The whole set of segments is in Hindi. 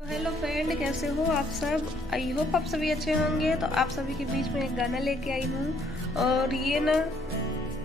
हेलो फ्रेंड कैसे हो आप सब? आई होप आप सभी अच्छे होंगे। तो आप सभी के बीच में एक गाना लेके आई हूँ। और ये ना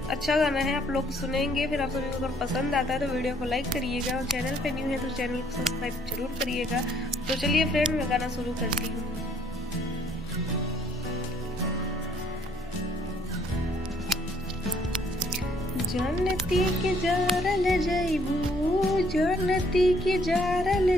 अच्छा गाना है, आप लोग सुनेंगे। फिर आप सभी को अगर पसंद आता है तो वीडियो को लाइक करिएगा। और चैनल पे न्यू है तो चैनल को सब्सक्राइब ज़रूर करिएगा। तो चलिए फ्रेंड मैं गाना शुरू करती हूँ। जानती के जारल जैबू के जारल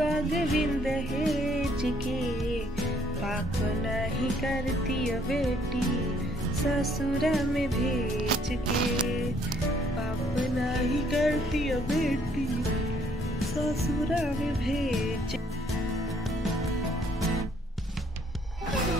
आग बिंद हेज के पाप नहीं करती बेटी, ससुरा में भेज के। पाप नहीं करती बेटी, ससुरा में भेज।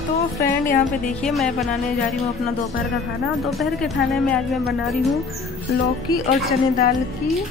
तो फ्रेंड यहाँ पे देखिए, मैं बनाने जा रही हूँ अपना दोपहर का खाना। दोपहर के खाने में आज मैं बना रही हूँ लौकी और चने दाल की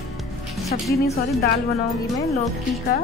सब्ज़ी नहीं सॉरी दाल बनाऊँगी मैं, लौकी का,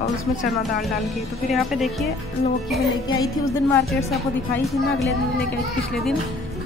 और उसमें चना दाल डाल के। तो फिर यहाँ पे देखिए, लौकी में लेके आई थी, उस दिन मार्केट से आपको दिखाई थी ना, अगले दिन लेके आई पिछले दिन।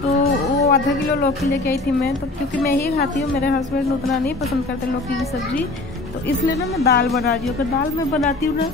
तो वो आधा किलो लौकी लेके आई थी मैं तो क्योंकि मैं ही खाती हूँ, मेरे हस्बैंड उतना नहीं पसंद करते लौकी की सब्ज़ी। तो इसलिए ना मैं दाल बना रही हूँ। अगर दाल मैं बनाती हूँ ना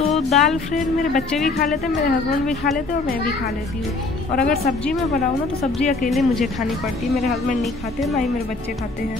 तो दाल फिर मेरे बच्चे भी खा लेते हैं, मेरे हस्बैंड भी खा लेते हैं और मैं भी खा लेती हूँ। और अगर सब्ज़ी में बनाऊँ ना तो सब्ज़ी अकेले मुझे खानी पड़ती है, मेरे हस्बैंड नहीं खाते, ना ही मेरे बच्चे खाते हैं।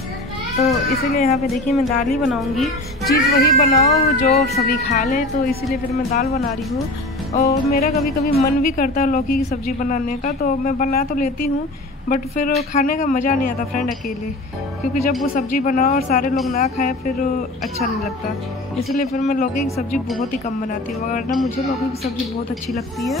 तो इसीलिए यहाँ पे देखिए मैं दाल ही बनाऊँगी। चीज़ वही बनाओ जो सभी खा लें तो इसीलिए फिर मैं दाल बना रही हूँ। और मेरा कभी कभी मन भी करता है लौकी की सब्ज़ी बनाने का तो मैं बना तो लेती हूँ बट फिर खाने का मज़ा नहीं आता फ्रेंड अकेले। क्योंकि जब वो सब्ज़ी बनाओ और सारे लोग ना खाए, फिर अच्छा नहीं लगता। इसलिए फिर मैं लौकी की सब्ज़ी बहुत ही कम बनाती हूँ। वरना मुझे लौकी की सब्ज़ी बहुत अच्छी लगती है।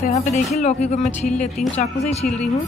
तो यहाँ पे देखिए, लौकी को मैं छील लेती हूँ। चाकू से ही छील रही हूँ।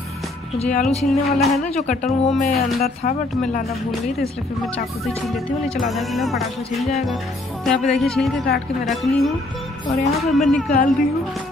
मुझे आलू छीलने वाला है ना, जो कटर, वो मैं अंदर था बट मैं लाना भूल गई तो इसलिए फिर मैं चाकू से छील लेती हूँ। नहीं चला आधा किलो फटाक से छिल जाएगा। तो यहाँ पे देखिए, छील के काट के मैं रख ली हूँ। और यहाँ पर मैं निकाल रही हूँ।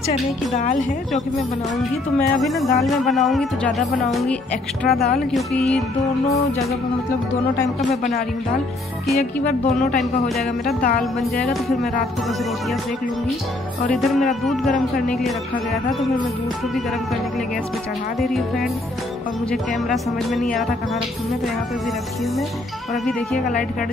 चने की दाल है जो कि मैं बनाऊँगी। तो मैं अभी ना दाल में बनाऊँगी तो ज़्यादा बनाऊँगी एक्स्ट्रा दाल, क्योंकि दोनों जगह पर मतलब दोनों टाइम का मैं बना रही हूँ दाल। कि एक ही बार दोनों टाइम का हो जाएगा मेरा, दाल बन जाएगा तो फिर मैं रात को बस रोटियाँ सेक लूँगी। और इधर मेरा दूध गर्म करने के लिए रखा गया था तो फिर मैं दूध को भी गर्म करने के लिए गैस पर चढ़ा दे रही हूँ फ्रेंड और मुझे कैमरा समझ में नहीं आ रहा था कहाँ रखूँ मैं तो यहाँ पर भी रखती हूँ मैं। और अभी देखिएगा लाइट कट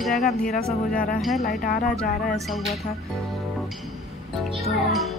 जाएगा, अंधेरा सा हो जा रहा है। लाइट आ रहा, जा रहा है, ऐसा हुआ था। तो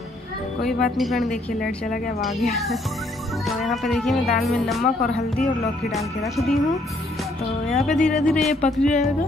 कोई बात नहीं फ्रेंड, देखिए लाइट चला गया, अब आ गया। तो यहाँ पे देखिए मैं दाल में नमक और हल्दी और लौकी डाल के रख दी हूँ। तो यहाँ पे धीरे धीरे ये पक जाएगा।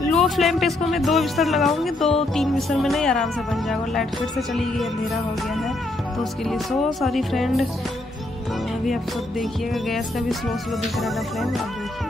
लो फ्लेम पे इसको मैं दो बिस्तर लगाऊँगी, दो तीन बिस्तर में नहीं, आराम से बन जाएगा। लाइट फिर से चली गई, अंधेरा हो गया है। तो उसके लिए सो सॉरी फ्रेंड तो अभी आप सब देखिएगा, गैस का भी स्लो स्लो दिख रहा था फ्रेंड, आप देखिए।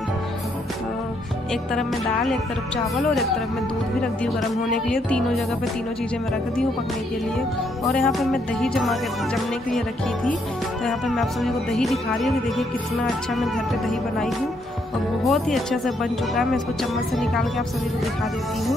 एक तरफ़ में दाल, एक तरफ़ चावल और एक तरफ़ में दूध भी रख दी हूँ गर्म होने के लिए। तीनों जगह पे तीनों चीज़ें मैं रख दी हूँ पकने के लिए। और यहाँ पे मैं दही जमा के जमने के लिए रखी थी। तो यहाँ पे मैं आप सभी को दही दिखा रही हूँ कि देखिए कितना अच्छा मैं घर पर दही बनाई हूँ। और बहुत ही अच्छे से बन चुका है। मैं इसको चम्मच से निकाल के आप सभी को दिखा देती हूँ,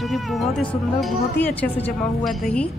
जो कि बहुत ही सुंदर, बहुत ही अच्छे से जमा हुआ है दही।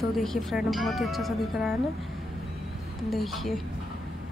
तो देखिए फ्रेंड, बहुत ही अच्छा सा दिख रहा है ना। देखिए।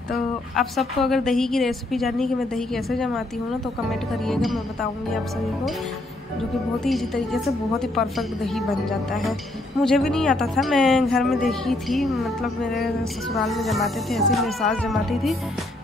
तो आप सबको अगर दही की रेसिपी जाननी कि मैं दही कैसे जमाती हूँ ना तो कमेंट करिएगा, मैं बताऊँगी आप सभी को, जो कि बहुत ही ईजी तरीके से बहुत ही परफेक्ट दही बन जाता है। मुझे भी नहीं आता था, मैं घर में देखी थी मतलब मेरे ससुराल में जमाते थे, ऐसे मेरी सास जमाती थी,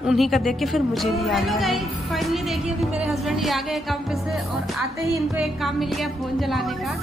उन्हीं का देख के फिर मुझे भी आ गया फाइनली देखिए, अभी मेरे हस्बैंड ही आ गए काम पे से, और आते ही इनको एक काम मिल गया फ़ोन चलाने का।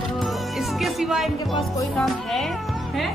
तो इसके सिवा इनके पास कोई काम है? है?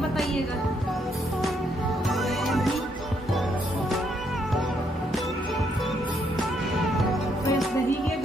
बताइएगा। तो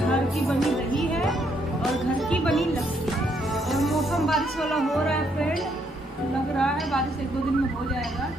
घर की बनी दही है और घर की बनी लस्सी। और मौसम बारिश वाला हो रहा है फ्रेंड लग रहा है बारिश एक दो दिन में हो जाएगा।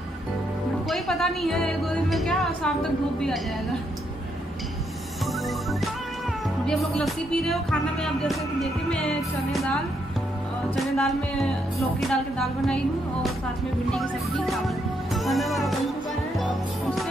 कोई पता नहीं है, एक दो दिन में क्या शाम तक धूप भी आ जाएगा। अभी हम लोग लस्सी पी रहे हो, खाना में आप जैसे कि देखिए मैं चने दाल चने दाल में लौकी डाल के दाल बनाई हूँ और साथ में भिंडी की सब्ज़ी, चावल। खाना वाला बन चुका है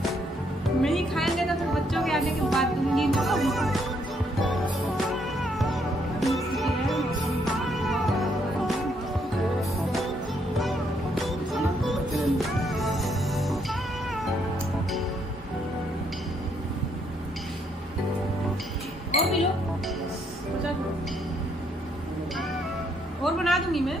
दूँगी मैं।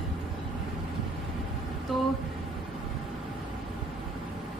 तो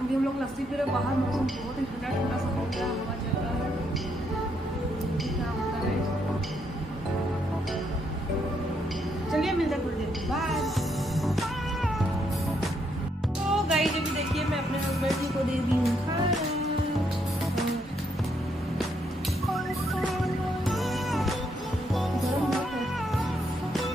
अभी हम लोग लस्सी पी रहे बाहर मौसम बहुत ही ठंडा ठंडा सा हो गया, हवा चल रहा है। है? चलिए मिलते थोड़ी देर बाय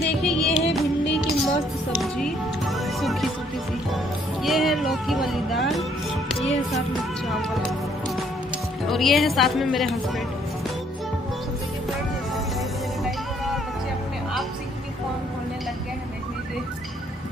देखिए, ये है भिंडी की मस्त सब्ज़ी, सूखी सूखी सी। ये है लौकी वाली दाल, ये है साथ में चावल। और ये है साथ में मेरे हस्बैंड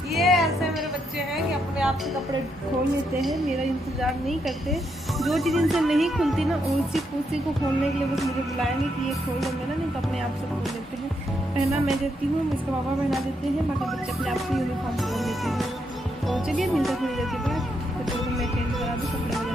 ये ऐसे मेरे बच्चे हैं कि अपने आप से कपड़े खोल लेते हैं, मेरा इंतज़ार नहीं करते। जो चीज़ इनसे नहीं खुलती ना उसी उसी को खोलने के लिए बस मुझे बुलाएँगे कि ये खोल दो मेरा, नहीं तो अपने आप से खोल देते हैं। पहना मैं देती हूँ, इसके पापा पहना देते हैं, बाकी बच्चे अपने आप से यूनिफॉर्म खोल देते हैं। और चलिए, मिलते थोड़ी देर के बाद। तो मैं चेंज करा दूँ, कपड़े